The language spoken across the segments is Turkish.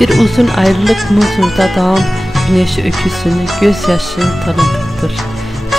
Bir uzun ayrılık Muzur'da dağın güneşi öyküsünü, gözyaşını tanıdıktır.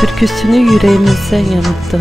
Türküsünü yüreğimizde yanıttı.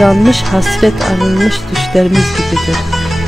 Yanmış hasret arınmış düşlerimiz gibidir.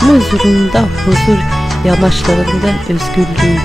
Muzur'unda huzur yamaçlarında özgürlük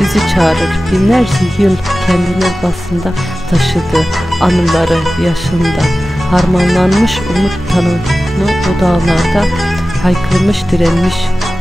bizi çağırır. Binlerce yıl kendine basında taşıdı anıları yaşında. Harmanlanmış umut tanımı o dağlarda haykırmış direnmiş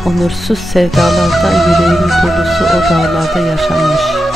onursuz sevdalarda yüreğin dolusu o dağlarda yaşanmış.